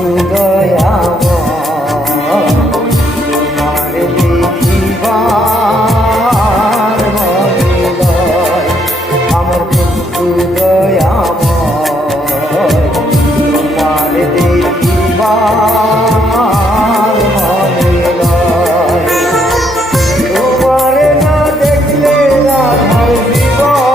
不一呀。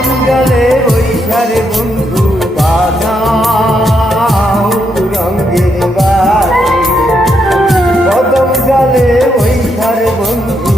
জঙ্গলে বৈশারে বন্ধু বাজাও রঙ্গের বাড়ি কদম জলে বৈশারে বন্ধু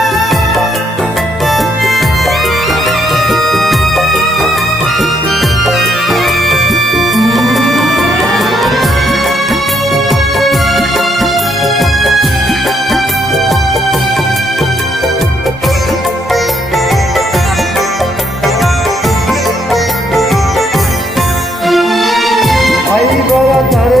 la cara.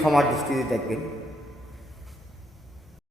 ক্ষমার দৃষ্টিতে দেখবেন।